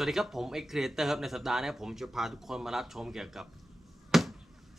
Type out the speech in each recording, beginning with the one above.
สวัสดีครับผมเอ็กเครเตอร์ครับในสัปดาห์นี้ผมจะพาทุกคนมารับชมเกี่ยวกับ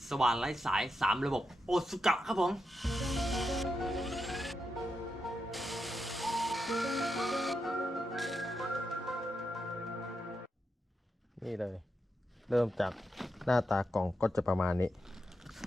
สว่านไร้สาย 3 ระบบโอซุกะครับผม นี่เลย เริ่มจากหน้าตากล่องก็จะประมาณนี้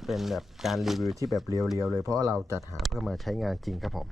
เป็นแบบการรีวิวที่แบบเรียวๆ เลยเพราะเราจัดหาเพื่อมาใช้งานจริงครับผม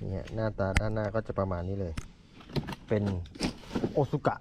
นี่ฮะหน้าตาด้านหน้าก็จะประมาณนี้เลย เป็นโอซุกะ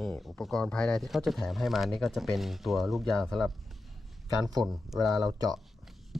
นี่อุปกรณ์ภายในที่เขาจะแถมให้มานี่ก็จะเป็นตัวลูกยางสำหรับการฝุ่นเวลาเราเจาะ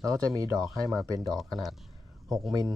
แล้วก็จะมีดอกให้มาเป็นดอกขนาด 6 มิล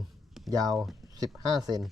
ยาว 15 เซน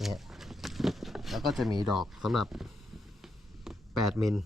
นี่ฮะแล้วก็จะมีดอกสำหรับ 8 มิล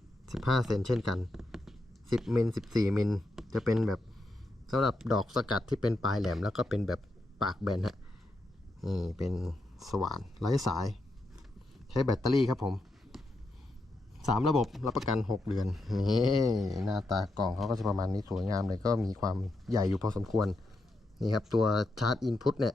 15 เซนเช่นกัน 10 มิล 14 มิล จะเป็นแบบสำหรับดอกสกัดที่เป็นปลายแหลม แล้วก็เป็นแบบปากแบนฮะนี่เป็นสว่านไร้สาย ใช้แบตเตอรี่ครับผม 3ระบบรับประกัน 6 เดือนนี่หน้าตากล่องเขาก็จะประมาณนี้สวยงามเลยก็มีความใหญ่อยู่พอสมควร นี่ครับ ตัวชาร์จอินพุตเนี่ย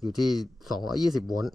อยู่ที่ 220 โวลต์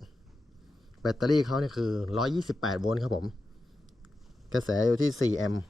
แบตเตอรี่เขาเนี่ยคือ 128 โวลต์ครับผม กระแสอยู่ที่ 4 แอมป์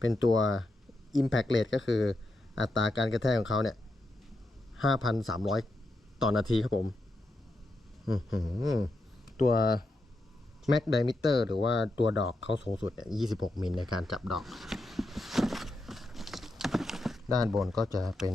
เป็นตัว Impact Rate ก็คืออัตราการกระแทกของเขาเนี่ย 5,300 ต่อนาทีครับผมตัว อื้อหือตัว Max Diameter หรือว่าตัวดอกเขาสูงสุดเนี่ย26 มิลในการจับดอก ด้านบนก็จะเป็น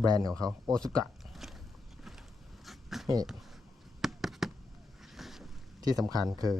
แบรนด์ของเขาโอซุกะนี่ที่สำคัญคือ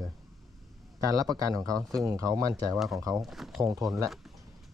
การรับประกันของเขาซึ่งเขามั่นใจว่าของเขาคงทนและ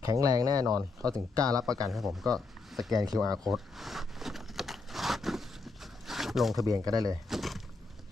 แข็งแรงแน่นอนเขาถึงกล้ารับประกันครับผมก็สแกน QR code ลงทะเบียนก็ได้เลย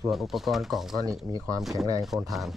ส่วนอุปกรณ์กล่องก็นี่มีความแข็งแรงทนทาน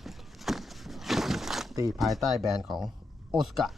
ตีภายใต้แบรนด์ของโอสกะ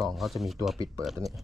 กล่องเขาจะมีตัวปิดเปิดตัวนี้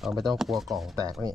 เราไม่ต้องกลัวกล่องแตกนี่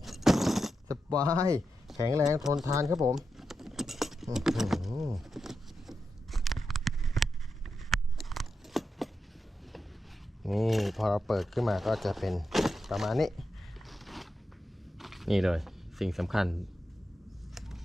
สบายแข็งแรงทนทานครับผมนี่พอเราเปิดขึ้นมาก็จะเป็นประมาณนี้ นี่เลยสิ่งสำคัญ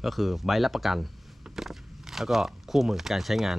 ก็คือใบรับประกัน แล้วก็คู่มือการใช้งาน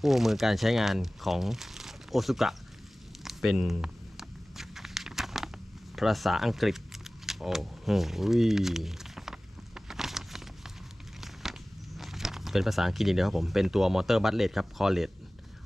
คู่มือการใช้งานของโอซุกะเป็นภาษาอังกฤษ โอ้โหเป็นภาษาอังกฤษเดียวครับผม เป็นตัวมอเตอร์บัตเลตครับคอเลต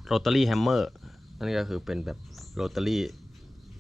โรตารี่แฮมเมอร์นั่นก็คือเป็นแบบโรตารี่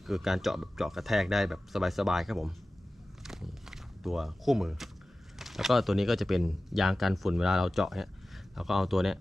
คือการเจาะแบบเจาะกระแทกได้แบบสบายๆครับผม ตัวคู่มือ แล้วก็ตัวนี้ก็จะเป็นยางกันฝุ่นเวลาเราเจาะเนี่ยเราก็เอาตัวเนี้ย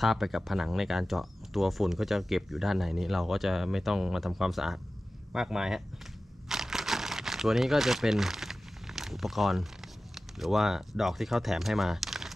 ทาบไปกับผนังในการเจาะตัวฝุ่นก็จะเก็บอยู่ด้านในนี้ เราก็จะไม่ต้องมาทำความสะอาดมากมายฮะตัวนี้ก็จะเป็นอุปกรณ์ หรือว่าดอกที่เขาแถมให้มา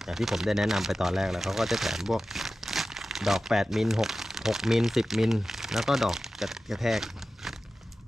อย่างที่ผมได้แนะนำไปตอนแรกแล้วเขาก็จะแถมพวกดอก 8มิล6 6มิล10มิลแล้วก็ดอกกระแทก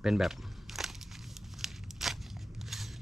เป็นแบบ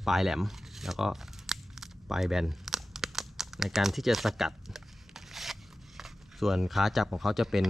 ปลายแหลมแล้วก็ ปลายแบนในการที่จะสกัด ส่วนขาจับของเขาจะเป็น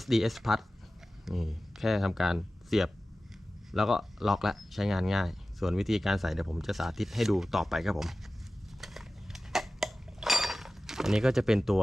SDS Plus นี่แค่ทำการเสียบ แล้วก็ล็อกแล้วใช้งานง่าย ส่วนวิธีการใส่เดี๋ยวผมจะสาธิตให้ดูต่อไปครับผม อันนี้ก็จะเป็นตัว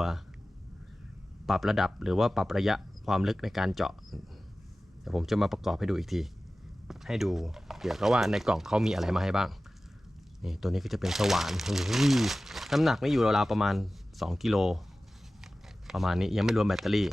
ปรับระดับหรือว่าปรับระยะความลึกในการเจาะเดี๋ยวผมจะมาประกอบให้ดูอีกที ให้ดูเกี่ยวกับว่าในกล่องเขามีอะไรมาให้บ้าง นี่ตัวนี้ก็จะเป็นสว่านโอ้ยน้ำหนักนี่อยู่ราวๆประมาณ 2 กิโล ประมาณนี้ยังไม่รวมแบตเตอรี่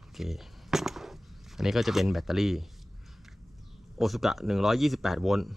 โอเคอันนี้ก็จะเป็นแบตเตอรี่โอซุกะ 128 โวลต์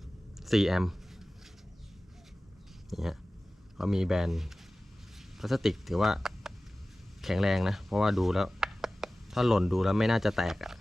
4 แอมป์เนี่ยเขามีแบรนด์พลาสติกถือว่าแข็งแรงนะ เพราะว่าดูแล้ว ถ้าหล่นดูแล้วไม่น่าจะแตกอะ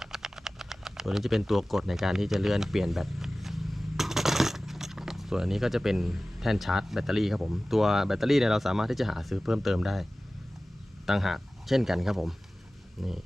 ตัวนี้จะเป็นตัวกดในการที่จะเลื่อนเปลี่ยนแบต ส่วนอันนี้ก็จะเป็นแท่นชาร์จแบตเตอรี่ครับผม ตัวแบตเตอรี่เนี่ยเราสามารถที่จะหาซื้อเพิ่มเติมได้ต่างหากเช่นกันครับผม นี่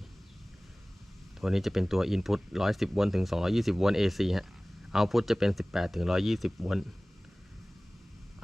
ตัวนี้จะเป็นตัว Input 110โวลต์ถึง 220โวลต์ AC ฮะ Output จะเป็น 18ถึง120โวลต์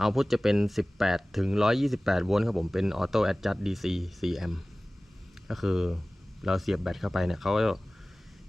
Output จะเป็น 18ถึง128โวลต์ครับผม เป็น Auto Adjust DC 4แอมก็คือเราเสียบแบตเข้าไปเนี่ยเขา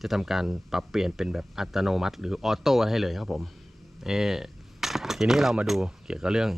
จะทำการปรับเปลี่ยนเป็นแบบอัตโนมัติ หรือออโต้ให้เลยครับผมเอ ทีนี้เรามาดูเกี่ยวกับเรื่อง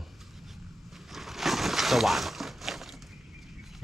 สว่าน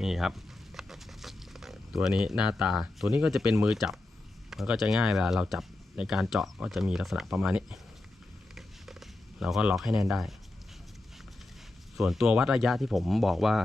นี่ครับ ตัวนี้หน้าตาตัวนี้ก็จะเป็นมือจับ มันก็จะง่ายเวลาเราจับในการเจาะก็จะมีลักษณะประมาณนี้ เราก็ล็อกให้แน่นได้ ส่วนตัววัดระยะที่ผมบอกว่า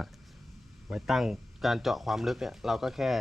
ไว้ตั้งการเจาะความลึกเนี่ยเราก็แค่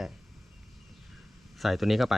ใส่ตัวนี้เข้าไป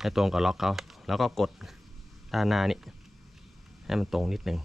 ให้ตรงกับล็อกเขาแล้วก็กดด้านหน้านี่ ให้มันตรงนิดนึง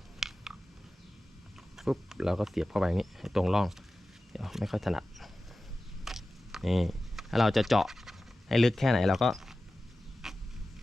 ปุ๊บเราก็เสียบเข้าไปอย่างนี้ให้ตรงร่อง เดี๋ยวไม่ค่อยถนัดนี่ถ้าเราจะเจาะให้ลึกแค่ไหนเราก็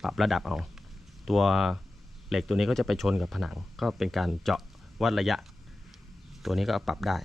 ปรับระดับเอาตัวเหล็กตัวนี้ก็จะไปชนกับผนัง ก็เป็นการเจาะวัดระยะ ตัวนี้ก็ปรับได้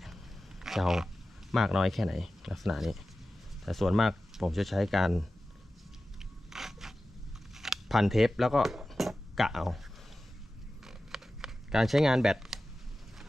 จะเอามากน้อยแค่ไหนลักษณะนี้ แต่ส่วนมากผมจะใช้การพันเทปแล้วก็กะเอา การใช้งานแบต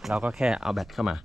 เราก็แค่เอาแบตเข้ามา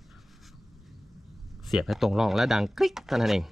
เสียบให้ตรงร่องและดังคลิกเท่านั้นเอง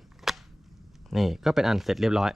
นี่ก็เป็นอันเสร็จเรียบร้อย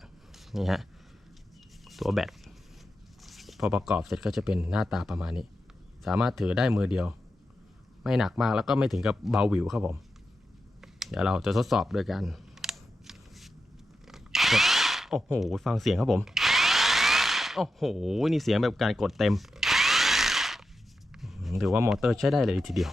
นี่ฮะ ตัวแบตพอประกอบเสร็จก็จะเป็นหน้าตาประมาณนี้ สามารถถือได้มือเดียว ไม่หนักมากแล้วก็ไม่ถึงกับเบาหวิวครับผม เดี๋ยวเราจะทดสอบโดยการกดโอ้โห ฟังเสียงครับผม โอ้โห นี่เสียงแบบการกดเต็ม ถือว่ามอเตอร์ใช้ได้เลยทีเดียว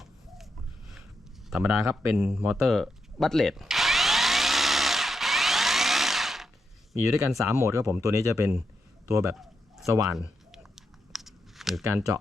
ธรรมดาครับเป็นมอเตอร์บัตเลตมีอยู่ด้วยกัน 3 โหมดครับผมตัวนี้จะเป็นตัวแบบสว่าน หรือการเจาะ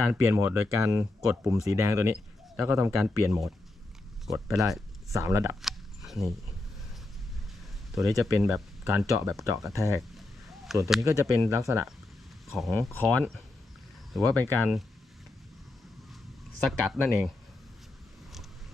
การเปลี่ยนโหมด โดยการกดปุ่มสีแดงตัวนี้ แล้วก็ทำการเปลี่ยนโหมด กดไปได้ 3 ระดับนี่ตัวนี้จะเป็นแบบการเจาะแบบเจาะกระแทก ส่วนตัวนี้ก็จะเป็นลักษณะของค้อน หรือว่าเป็นการ สกัดนั่นเอง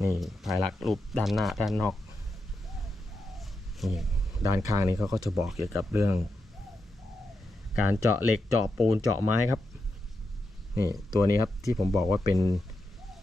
นี่ภายลักษ์รูปด้านหน้าด้านนอกนี่ด้านข้างนี้เขาก็จะบอกเกี่ยวกับเรื่อง การเจาะเหล็กเจาะปูนเจาะไม้ครับนี่ตัวนี้ครับที่ผมบอกว่าเป็น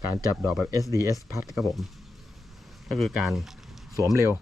การจับดอกแบบ SDS พัดครับผม ก็คือการสวมเร็ว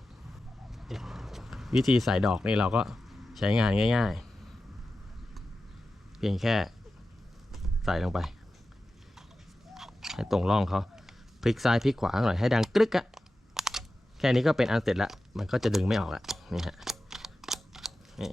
วิธีใส่ดอกนี่เราก็ใช้งานง่าย ๆ เพียงแค่ใส่ลงไป ให้ตรงร่องเขาพลิกซ้ายพลิกขวาหน่อยให้ดังกรึกอะแค่นี้ก็เป็นอันเสร็จละมันก็จะดึงไม่ออกละนี่ฮะนี่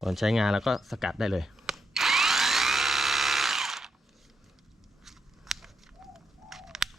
ตอนใช้งานเราก็สกัดได้เลย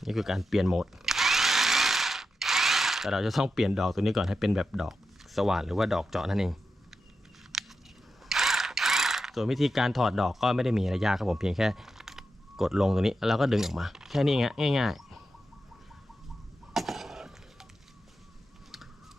นี่คือการเปลี่ยนโหมด แต่เราจะต้องเปลี่ยนดอกตัวนี้ก่อนให้เป็นแบบดอกสว่านหรือว่าดอกเจาะนั่นเอง ส่วนวิธีการถอดดอกก็ไม่ได้มีอะไรยากครับผมเพียงแค่ กดลงตรงนี้แล้วก็ดึงออกมา แค่นี้ไงง่ายๆ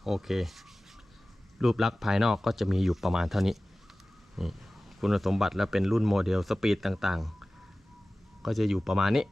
โอเค รูปลักษณ์ภายนอกก็จะมีอยู่ประมาณเท่านี้นี่คุณสมบัติและเป็นรุ่นโมเดลสปีดต่างๆ ก็จะอยู่ประมาณนี้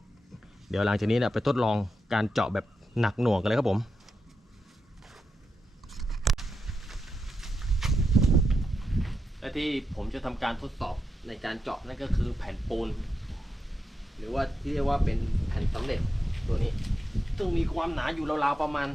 เดี๋ยวหลังจากนี้เนี่ยไปทดลองการเจาะแบบหนักหน่วงกันเลยครับผมและที่ผมจะทำการทดสอบในการเจาะนั่นก็คือแผ่นปูน หรือว่าที่เรียกว่าเป็นแผ่นสำเร็จตัวนี้ ซึ่งมีความหนาอยู่ราวๆประมาณ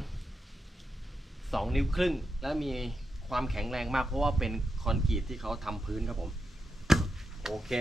2 นิ้วครึ่ง และมีความแข็งแรงมากเพราะว่าเป็นคอนกรีตที่เขาทำพื้นครับผม โอเค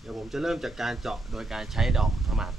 เดี๋ยวผมจะเริ่มจากการเจาะโดยการใช้ดอกประมาณ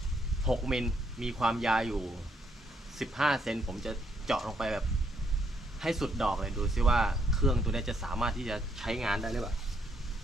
6มิลมีความยาวอยู่ 15 เซนผมจะเจาะลงไปแบบให้สุดดอกเลยดูซิว่าเครื่องตัวนี้จะสามารถที่จะใช้งานได้หรือเปล่า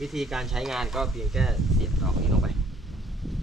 วิธีการใช้งานก็เพียงแค่เสียบดอกนี้ลงไป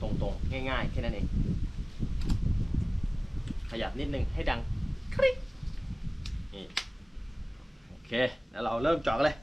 ตรงๆ ง่ายๆ แค่นั้นเอง ขยับนิดนึงให้ดังคลิกนี่โอเค แล้วเราเริ่มเจาะกันเลย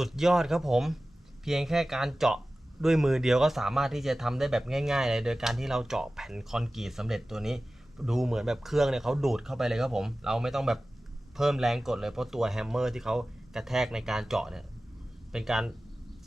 สุดยอดครับผม เพียงแค่การเจาะด้วยมือเดียวก็สามารถที่จะทำได้แบบง่ายๆเลยโดยการที่เราเจาะแผ่นคอนกรีตสำเร็จตัวนี้ ดูเหมือนแบบเครื่องเนี่ยเขาดูดเข้าไปเลยครับผม เราไม่ต้องแบบเพิ่มแรงกดเลยเพราะตัวแฮมเมอร์ที่เขากระแทกในการเจาะเนี่ยเป็นการ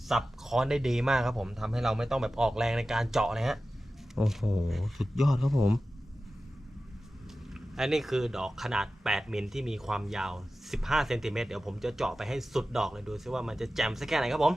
สับค้อนได้ดีมากครับผมทำให้เราไม่ต้องแบบออกแรงในการเจาะเลยฮะโอ้โห สุดยอดครับผม อันนี้คือดอกขนาด 8 มิลที่มีความยาว 15 เซนติเมตรเดี๋ยวผมจะเจาะไปให้สุดดอกเลยดูซิว่ามันจะแจ่มสักแค่ไหนครับผม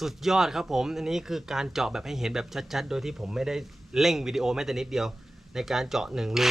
สุดยอดครับผม อันนี้คือการเจาะแบบให้เห็นแบบชัดๆ โดยที่ผมไม่ได้เร่งวิดีโอแม้แต่นิดเดียว ในการเจาะหนึ่งรู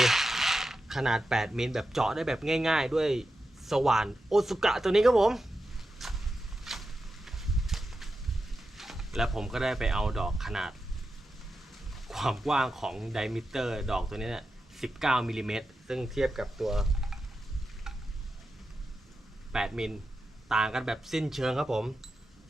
ขนาด 8 มิลแบบเจาะได้แบบง่าย ๆ ด้วยสว่านโอสุกะตัวนี้ครับผม แล้วผมก็ได้ไปเอาดอกขนาด ความกว้างของไดมิเตอร์ ดอกตัวนี้เนี่ย19มิลลิเมตรซึ่งเทียบกับตัว 8 มิลต่างกันแบบสิ้นเชิงครับผม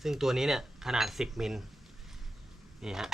ซึ่งตัวนี้เนี่ยขนาด 10 มิลนี่ฮะ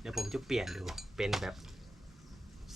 เดี๋ยวผมจะเปลี่ยนดูเป็นแบบ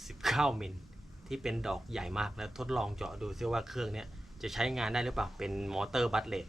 19 มิลที่เป็นดอกใหญ่มากแล้วทดลองเจาะดูซิว่าเครื่องเนี้ยจะใช้งานได้หรือเปล่า เป็นมอเตอร์บัตเลต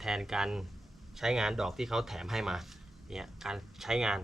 แทนการใช้งานดอกที่เขาแถมให้มา เนี่ยการใช้งาน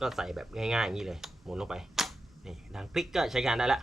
ก็ใส่แบบง่ายๆอย่างนี้เลย หมุนลงไป นี่ดังคลิกก็ใช้งานได้แล้ว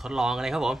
ทดลองกันเลยครับผม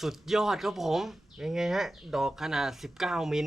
สุดยอดครับผมยังไงฮะ ดอกขนาด 19 มิล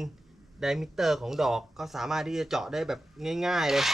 ไดมิเตอร์ของดอกก็สามารถที่จะเจาะได้แบบง่ายๆเลย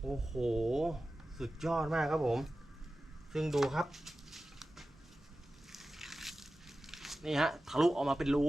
โอ้โห สุดยอดมากครับผม ซึ่งดูครับ นี่ฮะ ทะลุออกมาเป็นรู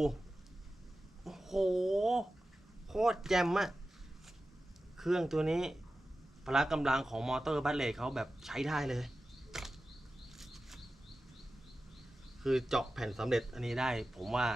โอ้โห โคตรแจ่มอะเครื่องตัวนี้พละกำลังของมอเตอร์บัตเลตเขาแบบใช้ได้เลย คือเจาะแผ่นสำเร็จอันนี้ได้ ผมว่า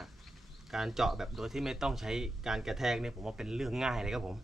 การเจาะแบบโดยที่ไม่ต้องใช้การกระแทกเนี่ยผมว่าเป็นเรื่องง่ายเลยครับผม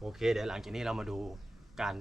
โอเค เดี๋ยวหลังจากนี้เรามาดูการ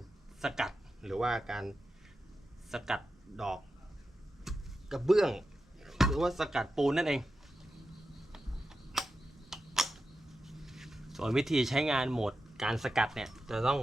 สกัดหรือว่าการสกัดดอกกระเบื้อง หรือว่าสกัดปูนนั่นเอง ส่วนวิธีใช้งานโหมดการสกัดเนี่ยจะต้อง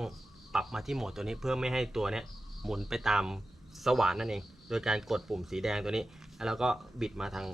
ปรับมาที่โหมดตัวนี้เพื่อไม่ให้ตัวเนี้ยหมุนไปตามสว่านนั่นเอง โดยการกดปุ่มสีแดงตัวนี้ แล้วก็บิดมาทาง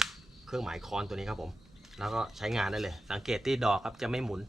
เครื่องหมายคอนตัวนี้ครับผม แล้วก็ใช้งานได้เลย สังเกตที่ดอกครับจะไม่หมุน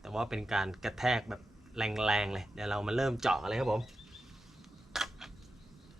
แต่ว่าเป็นการกระแทกแบบแรงๆเลย เดี๋ยวเรามาเริ่มเจาะกันเลยครับผม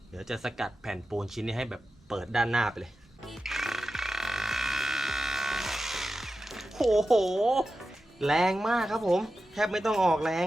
เดี๋ยวจะสกัดแผ่นปูนชิ้นนี้ให้แบบเปิดด้านหน้าไปเลยโอ้โห แรงมากครับผม แทบไม่ต้องออกแรง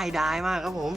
ายดายมากครับผม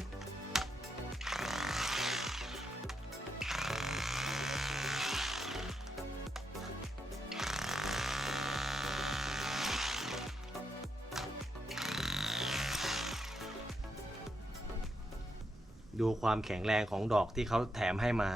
ดูความแข็งแรงของดอกที่เขาแถมให้มา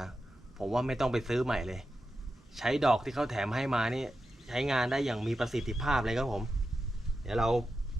ผมว่าไม่ต้องไปซื้อใหม่เลย ใช้ดอกที่เขาแถมให้มานี่ ใช้งานได้อย่างมีประสิทธิภาพเลยครับผม เดี๋ยวเรา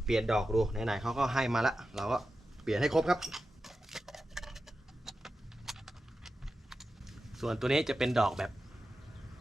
เปลี่ยนดอกดูไหนๆเขาก็ให้มาละเราก็ ปลี่ยนให้ครบครับ ส่วนตัวนี้จะเป็นดอกแบบ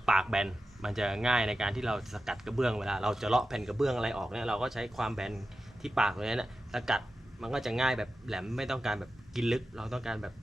ปากแบน มันจะง่ายในการที่เราสกัดกระเบื้องเวลา เราจะเลาะแผ่นกระเบื้องอะไรออกเนี่ยเราก็ใช้ความแบนที่ปากตัวนี้นะสกัดมันก็จะง่ายแบบแหลมไม่ต้องการแบบกินลึก เราต้องการแบบ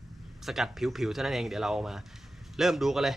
สกัดผิวๆเท่านั้นเองเดี๋ยวเรามา เริ่มดูกันเลย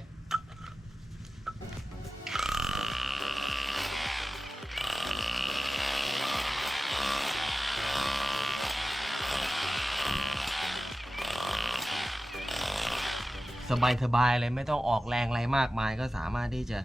สบายสบายๆเลยไม่ต้องออกแรงอะไรมากมาย ก็สามารถที่จะ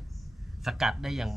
สกัดได้อย่าง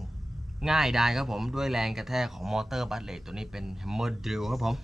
ง่ายได้ครับผมด้วยแรงกระแทกของมอเตอร์บัตเลตตัวนี้เป็น Hammer Drill ครับผม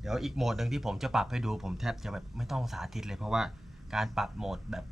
เดี๋ยวอีกโหมดหนึ่งที่ผมจะปรับให้ดูผมแทบจะแบบไม่ต้องสาธิตเลย เพราะว่าการปรับโหมดแบบ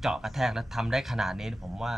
เจาะกระแทกแล้วทำได้ขนาดนี้ผมว่า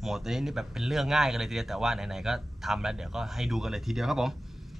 โหมดตัวนี้นี่แบบเป็นเรื่องง่ายกันเลยทีเดียวแต่ว่าไหนๆก็ทำแล้วเดี๋ยวก็ให้ดูกันเลยทีเดียวครับผม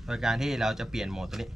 โดยการที่เราจะเปลี่ยนโหมดตัวนี้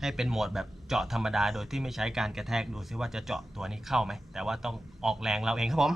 ให้เป็นโหมดแบบเจาะธรรมดา โดยที่ไม่ใช้การกระแทกดูซิว่าจะเจาะตัวนี้เข้าไหม แต่ว่าต้องออกแรงเราเองครับผม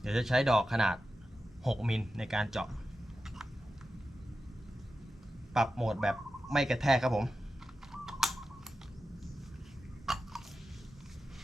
เดี๋ยวจะใช้ดอกขนาด 6 มิลในการเจาะ ปรับโหมดแบบไม่กระแทกครับผม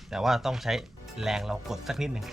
แต่ว่าต้องใช้แรงเรากดสักนิดหนึ่ง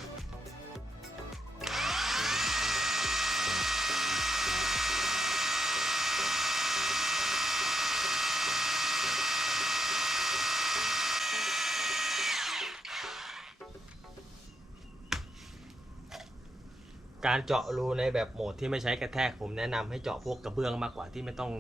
การเจาะรูในแบบโหมดที่ไม่ใช้กระแทกผมแนะนำให้เจาะพวกกระเบื้องมากกว่าที่ไม่ต้อง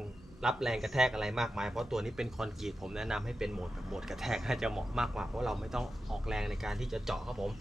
รับแรงกระแทกอะไรมากมาย เพราะตัวนี้เป็นคอนกรีตผมแนะนำให้เป็นโหมดแบบโหมดกระแทกน่าจะเหมาะมากกว่าเพราะเราไม่ต้องออกแรงในการที่จะเจาะครับผม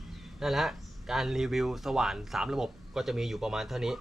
นั่นแหละการรีวิวสว่าน 3 ระบบก็จะมีอยู่ประมาณเท่านี้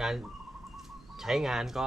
การใช้งานก็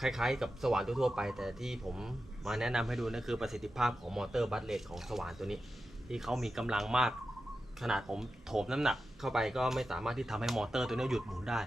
คล้ายๆ กับสว่านทั่วๆไป แต่ที่ผมมาแนะนำให้ดูนั่นคือประสิทธิภาพของมอเตอร์บัตเลตของสว่านตัวนี้ ที่เขามีกำลังมาก ขนาดผมโถมน้ำหนักเข้าไปก็ไม่สามารถที่ทำให้มอเตอร์ตัวนี้หยุดหมุนได้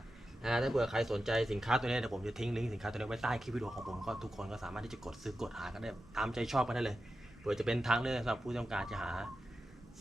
นะฮะถ้าเผื่อใครสนใจสินค้าตัวนี้เดี๋ยวผมจะทิ้งลิงก์สินค้าตัวนี้ไว้ใต้คลิปวิดีโอของผมก็ทุกคนก็สามารถที่จะกดซื้อกดหากันได้ตามใจชอบกันได้เลยเผื่อจะเป็นทางเลือกสำหรับผู้ต้องการจะหา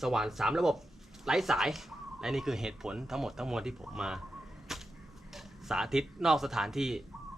สว่าน3ระบบไร้สาย และนี่คือเหตุผลทั้งหมดทั้งมวลที่ผมมา สาธิตนอกสถานที่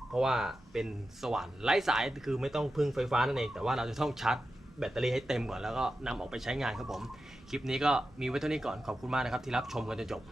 เพราะว่าเป็นสว่านไร้สายคือไม่ต้องพึ่งไฟฟ้านั่นเองแต่ว่าเราจะต้องชาร์จ แบตเตอรี่ให้เต็มก่อนแล้วก็นำออกไปใช้งานครับผม คลิปนี้ก็มีไว้เท่านี้ก่อนขอบคุณมากนะครับที่รับชมกันจนจบ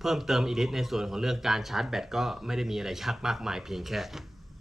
เพิ่มเติมอีกนิดในส่วนของเรื่องการชาร์จแบตก็ไม่ได้มีอะไรยากมากมายเพียงแค่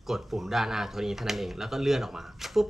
กดปุ่มด้านหน้าตัวนี้เท่านั้นเองแล้วก็เลื่อนออกมาปุ๊บ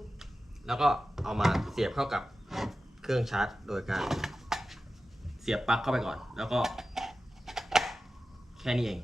แล้วก็เอามาเสียบเข้ากับเครื่องชาร์จ โดยการเสียบปลั๊กเข้าไปก่อน แล้วก็แค่นี้เอง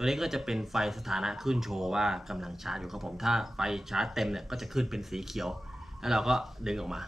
ตัวนี้ก็จะเป็นไฟสถานะขึ้นโชว์ว่ากำลังชาร์จอยู่ครับผม ถ้าไฟชาร์จเต็มเนี่ยก็จะขึ้นเป็นสีเขียว แล้วเราก็ดึงออกมา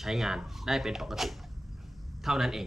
ใช้งานได้เป็นปกติ เท่านั้นเอง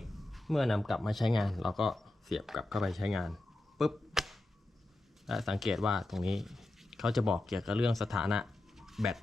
เมื่อนำกลับมาใช้งาน เราก็เสียบกลับเข้าไปใช้งานปุ๊บและสังเกตว่าตรงนี้เขาจะบอกเกี่ยวกับเรื่องสถานะแบต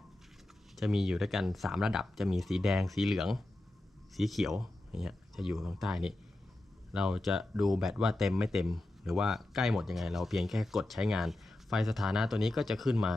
จะมีอยู่ด้วยกัน 3 ระดับจะมีสีแดงสีเหลือง สีเขียวอย่างเงี้ยจะอยู่ตรงใต้นี้ เราจะดูแบตว่าเต็มไม่เต็ม หรือว่าใกล้หมดยังไง เราเพียงแค่กดใช้งาน ไฟสถานะตัวนี้ก็จะขึ้นมา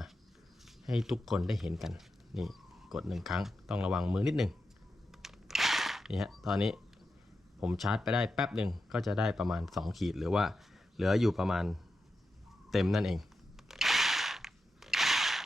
ให้ทุกคนได้เห็นกัน นี่กดหนึ่งครั้งต้องระวังมือนิดหนึ่งนี่ฮะตอนนี้ผมชาร์จไปได้แป๊บหนึ่งก็จะได้ประมาณ 2 ขีดหรือว่าเหลืออยู่ประมาณเต็มนั่นเอง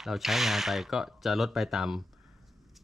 เราใช้งานไปก็จะลดไปตาม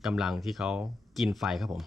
กำลังที่เขากินไฟครับผม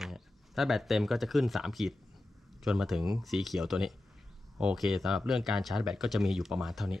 นี่ฮะ ถ้าแบตเต็มก็จะขึ้น 3 ขีด จนมาถึงสีเขียวตัวนี้ โอเคสำหรับเรื่องการชาร์จแบตก็จะมีอยู่ประมาณเท่านี้